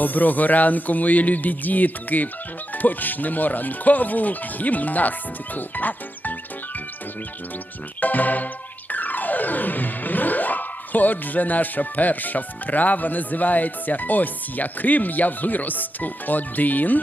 Доброго ранку, мої любі дітки. Почнемо ранкову гімнастику. Отже, наша перша вправа називається Ось яким я виросту. Один.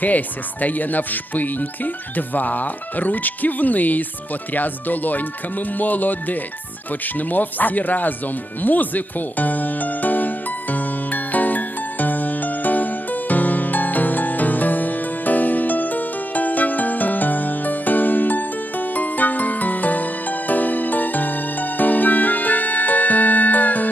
Кеся стає навшпиньки. Два. Ручки вниз. Потряс долоньками. Молодець. Почнемо всі разом. Музику.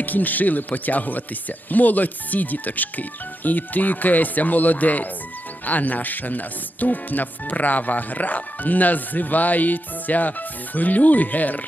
Закінчили потягуватися. Молодці, діточки. І ти, Кеся, молодець. А наша наступна вправа гра називається флюгер.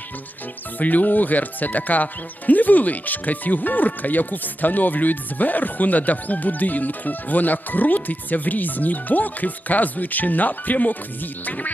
Флюгер це така невеличка фігурка, яку встановлюють зверху на даху будинку. Вона крутиться в різні боки, вказуючи напрямок вітру.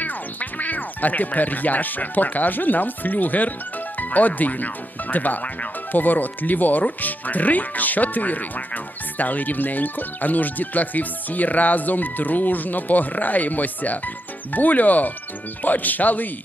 А тепер Яша покаже нам флюгер. Один, два, поворот ліворуч, три, чотири. Стали рівненько. Ану ж, дітлахи, всі разом дружно пограємося. Бульо, почали.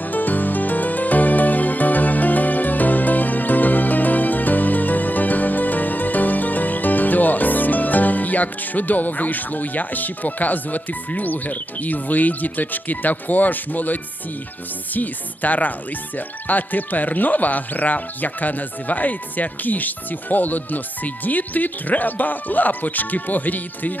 Як чудово вийшло у Яші показувати флюгер. І ви, діточки, також молодці. Всі старалися. А тепер нова гра, яка називається Кішці холодно сидіти, треба лапочки погріти.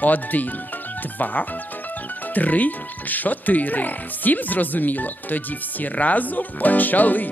Один, два, три, чотири. Всім зрозуміло? Тоді всі разом почали.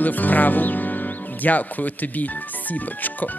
Закінчили вправу. Дякую тобі, сімочко.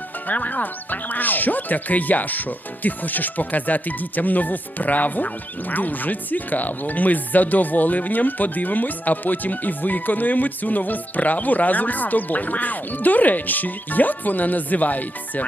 Що таке, Яшо? Ти хочеш показати дітям нову вправу? Дуже цікаво. Ми з задоволенням подивимось, а потім і виконуємо цю нову вправу разом з тобою. До речі, як вона називається?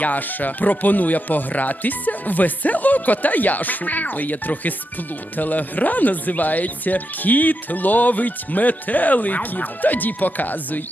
Яша пропонує погратися веселого кота Яшу. Я трохи сплутала. Гра називається Кіт ловить метеликів. Тоді показуй.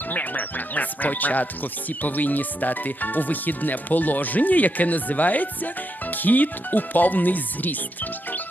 Спочатку всі повинні стати у вихідне положення, яке називається кіт у повний зріст.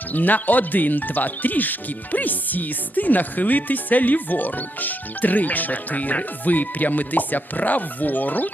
На один, два трішки присісти, нахилитися ліворуч. Три, чотири, випрямитися праворуч,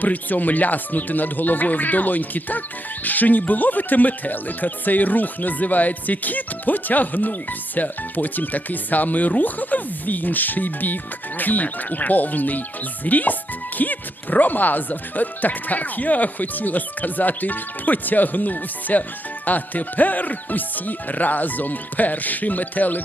при цьому ляснути над головою в долоньки так, що ніби ловите метелика. Цей рух називається кіт потягнувся. Потім такий самий рух, але в інший бік. Кіт у повний зріст, кіт промазав. Е, Так, так, я хотіла сказати, потягнувся. А тепер усі разом. Перший метелик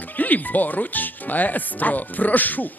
ліворуч. Маестро, прошу.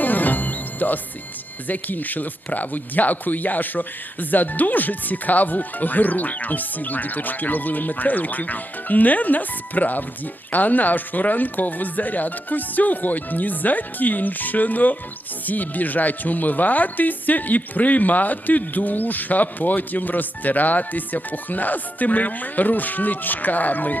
Закінчили вправу. Дякую, Яшо, за дуже цікаву гру. Усі діточки, ловили метеликів не насправді, а нашу ранкову зарядку сьогодні закінчено. Всі біжать умиватися і приймати душ, а потім розтиратися пухнастими рушничками.